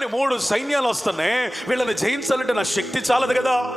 అని మూడు సైన్యాలు వస్తున్నాయి. వీళ్ళని జయించాలంటే నా శక్తి చాలదు కదా.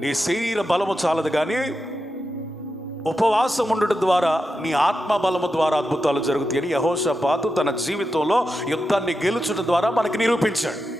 నీ శరీర బలము చాలదు కానీ ఉపవాసం ఉండడం ద్వారా నీ ఆత్మ బలము ద్వారా అద్భుతాలు జరుగుతాయని యహోషపాతు తన జీవితంలో యుద్ధాన్ని గెలుచుట ద్వారా మనకి నిరూపించాడు.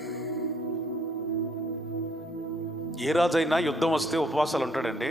ఏ రాజైనా యుద్ధం వస్తే ఉపవాసాలు ఉంటాడండి.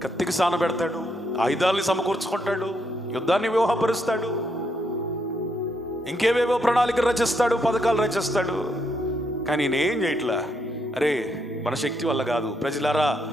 కత్తికి సాన పెడతాడు ఆయుధాలని సమకూర్చుకుంటాడు యుద్ధాన్ని వ్యూహపరుస్తాడు. ఇంకేవేవో ప్రణాళికలు రచిస్తాడు పథకాలు రచిస్తాడు. కానీ నేనేం చేయట్లా? అరే మన శక్తి వల్ల కాదు. ప్రజలారా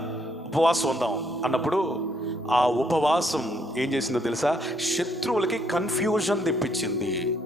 ఉపవాసం ఉందాం అన్నప్పుడు ఆ ఉపవాసం ఏం చేసిందో తెలుసా? శత్రువులకి కన్ఫ్యూజన్ తెప్పించింది.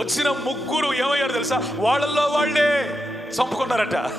వచ్చిన ముగ్గురు ఏమయ్యారు తెలుసా? వాళ్ళల్లో వాళ్ళే చంపుకున్నారట.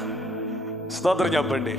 స్తోత్రం చెప్పండి.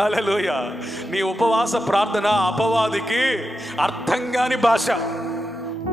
హల్లెలూయా. నీ ఉపవాస ప్రార్థన అపవాదికి అర్థం కాని భాష.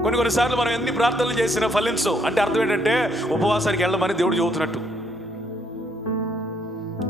కొన్ని కొన్నిసార్లు మనం ఎన్ని ప్రార్థనలు చేసినా ఫలించవు. అంటే అర్థం ఏంటంటే ఉపవాసానికి వెళ్ళమని దేవుడు చెబుతున్నట్టు.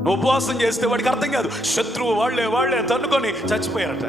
ఉపవాసం చేస్తే వాడికి అర్థం కాదు. శత్రువు వాళ్ళే వాళ్ళే తన్నుకొని చచ్చిపోయారట.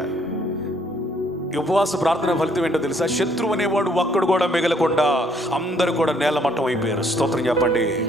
ఉపవాస ప్రార్థన ఫలితం ఏంటో తెలుసా? శత్రువు అనేవాడు ఒక్కడు కూడా మిగలకుండా అందరూ కూడా నేలమట్టం అయిపోయారు. స్తోత్రం చెప్పండి.